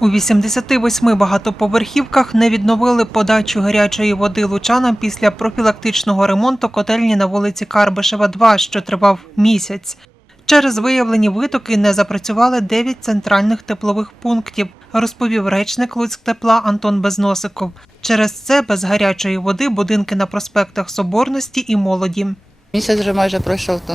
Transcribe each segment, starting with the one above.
У 88 багатоповерхівках не відновили подачу гарячої води лучанам після профілактичного ремонту котельні на вулиці Карбишева, 2, що тривав місяць. Через виявлені витоки не запрацювали 9 центральних теплових пунктів, розповів речник Луцьктепла Антон Безносиков. Через це без гарячої води будинки на проспектах Соборності і Молоді. Місяць вже майже пройшов, то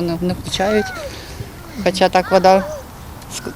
не, включають. Хоча так вода,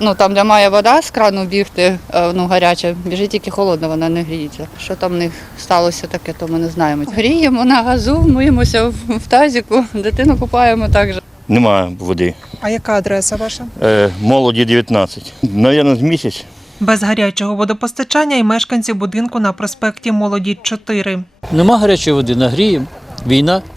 ну там, де має вода з крану бігти, е, ну гаряча, біжить тільки холодна, вона не гріється. Що там в них сталося таке, то ми не знаємо. Гріємо на газу, миємося в, в тазіку, дитину купаємо так же. Немає води. А яка адреса ваша? Е, молоді 19. Навірно, з місяць. Без гарячого водопостачання і мешканці будинку на проспекті Молоді 4. Нема гарячої води, нагріємо. Війна,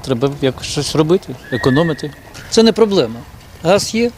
треба якось щось робити, економити. Це не проблема. Газ є,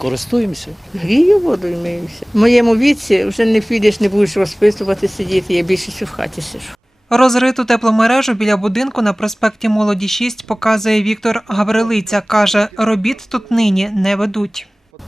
користуємося. Грію воду і миюся. В моєму віці вже не підеш, не будеш розписувати, сидіти, я більше в хаті сижу. Розриту тепломережу біля будинку на проспекті Молоді 6 показує Віктор Гаврилиця. Каже, робіт тут нині не ведуть.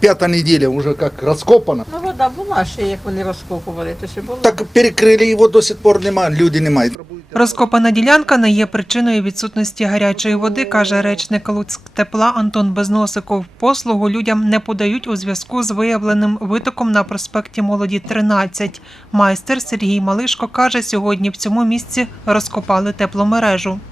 П'ята неділя вже як розкопана. Ну вода була ще, як вони розкопували, то ще було. Так перекрили його до сих пор немає, люди немає. Розкопана ділянка не є причиною відсутності гарячої води, каже речник Луцьктепла Антон Безносиков. Послугу людям не подають у зв'язку з виявленим витоком на проспекті Молоді 13. Майстер Сергій Малишко каже, сьогодні в цьому місці розкопали тепломережу.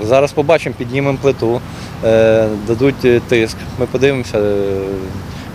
Зараз побачимо, піднімемо плиту, е, дадуть е, тиск. Ми подивимося, е,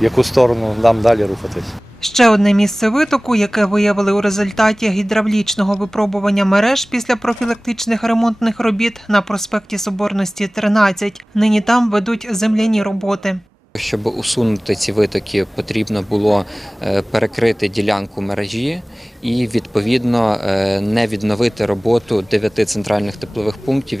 в яку сторону нам далі рухатись. Ще одне місце витоку, яке виявили у результаті гідравлічного випробування мереж після профілактичних ремонтних робіт на проспекті Соборності 13. Нині там ведуть земляні роботи. Щоб усунути ці витоки, потрібно було е, перекрити ділянку мережі і відповідно е, не відновити роботу дев'яти центральних теплових пунктів,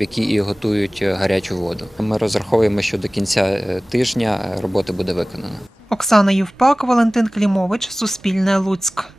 які і готують е, гарячу воду. Ми розраховуємо, що до кінця тижня робота буде виконана. Оксана Євпак, Валентин Клімович, Суспільне Луцьк.